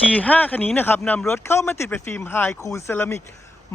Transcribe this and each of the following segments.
G5 คันนี้นะครับนำรถเข้ามาติดเป็นฟิล์มไฮคูลเซรามิก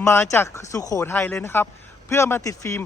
มาจากสุโขทัยเลยนะครับ เพื่อมาติดฟิล์ม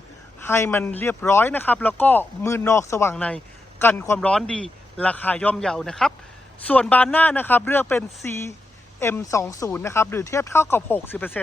ให้มันเรียบร้อยนะครับ แล้วก็มือนอกสว่างในกันความร้อนดีราคาย่อมเยานะครับ ส่วนบานหน้านะครับเลือกเป็น CM20 นะครับหรือเทียบเท่ากับ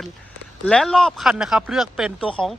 60%และรอบคันนะครับเลือกเป็นตัวของ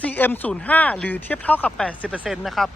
CM05 หรือเทียบเท่ากับ 80%นะครับ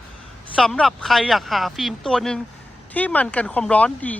สำหรับใครอยากหาฟิล์มตัวหนึ่งที่มันกันความร้อนดี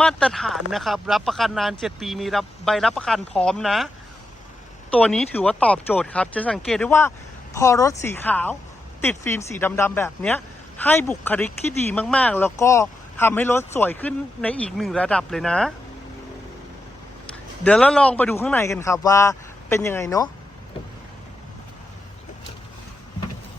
มาตรฐานนะครับ รับประกันนาน 7 ปีมีรับใบรับประกันพร้อมนะ ตัวนี้ถือว่าตอบโจทย์ครับ จะสังเกตได้ว่าพอรถสีขาวติดฟิล์มสีดำๆแบบเนี้ย ให้บุคลิกที่ดีมากๆ แล้วก็ทำให้รถสวยขึ้นในอีกหนึ่งระดับเลยนะ เดี๋ยวเราลองไปดูข้างในกันครับว่าเป็นยังไงเนาะ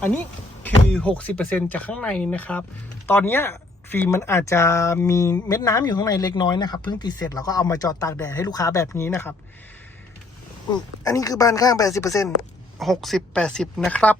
อันนี้คือ 60%จากข้างในนะครับ ตอนเนี้ย ฟิล์มมันอาจจะมีเม็ดน้ำอยู่ข้างในเล็กน้อยนะครับเพิ่งติดเสร็จเราก็เอามาจอดตากแดดให้ลูกค้าแบบนี้นะครับอันนี้คือบานข้าง 80% 60 80 นะครับ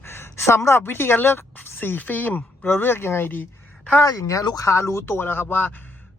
สำหรับวิธีการเลือกสีฟิล์มเราเลือกยังไงดี ถ้าอย่างเงี้ยลูกค้ารู้ตัวแล้วครับว่า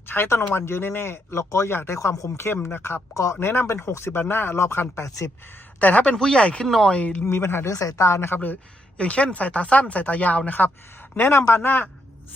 ใช้ตอนกลางวันเยอะแน่ๆแล้วก็อยากได้ความคมเข้มนะครับ ก็แนะนำเป็น 60บานหน้ารอบคัน 80 แต่ถ้าเป็นผู้ใหญ่ขึ้นหน่อยมีปัญหาเรื่องสายตานะครับหรืออย่างเช่นสายตาสั้นสายตายาวนะครับ แนะนำบานหน้า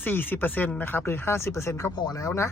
40%นะครับหรือ 50%ก็พอแล้วนะ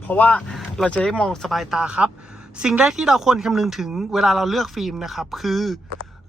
เพราะว่าเราจะได้มองสบายตาครับ สิ่งแรกที่เราควรคำนึงถึงเวลาเราเลือกฟิล์มนะครับคือ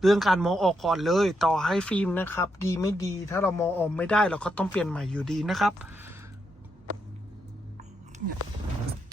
เรื่องการมองออกก่อนเลย ต่อให้ฟิล์มนะครับ ดีไม่ดีถ้าเรามองออกไม่ได้เราก็ต้องเปลี่ยนใหม่อยู่ดีนะครับ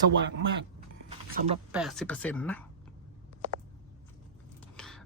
สว่างมากสำหรับ 80%นะ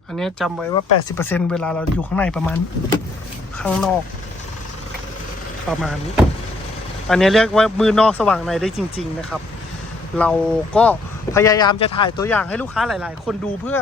อันนี้จำไว้ว่า 80%เวลาเราอยู่ข้างในประมาณข้างนอก ประมาณนี้ อันนี้เรียกว่ามือนอกสว่างในได้จริง ๆนะครับ เราก็พยายามจะถ่ายตัวอย่างให้ลูกค้าหลาย ๆ คนดูเพื่อ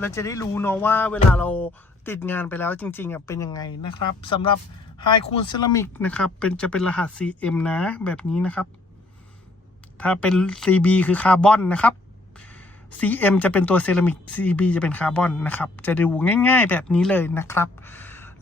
เราจะได้รู้เนาะว่าเวลาเราติดงานไปแล้วจริง ๆอะเป็นยังไงนะครับสำหรับ High Cool Ceramic นะครับเป็นจะเป็นรหัส CM นะแบบนี้นะครับ ถ้าเป็น CB คือคาร์บอนนะครับ CM จะเป็นตัวเซรามิก CB จะเป็นคาร์บอนนะครับ จะดูง่าย ๆ แบบนี้เลยนะครับ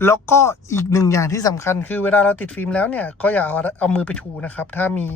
แล้วก็อีกหนึ่งอย่างที่สำคัญคือเวลาเราติดฟิล์มแล้วเนี่ยก็อย่าเอาเอามือไปถูนะครับ ถ้ามี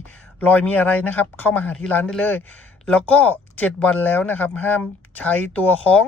รอยมีอะไรนะครับ เข้ามาหาที่ร้านได้เลย แล้วก็ 7 วันแล้วนะครับ ห้ามใช้ตัวของ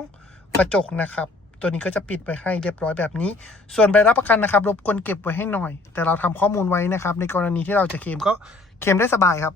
กระจกนะครับ ตัวนี้ก็จะปิดไปให้เรียบร้อยแบบนี้ ส่วนใบรับประกันนะครับ รบกวนเก็บไว้ให้หน่อย แต่เราทำข้อมูลไว้นะครับ ในกรณีที่เราจะเคลมก็เคลมได้สบายครับ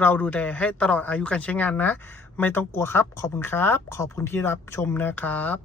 เราดูแลให้ตลอดอายุการใช้งานนะ ไม่ต้องกลัวครับ ขอบคุณครับ ขอบคุณที่รับชมนะครับ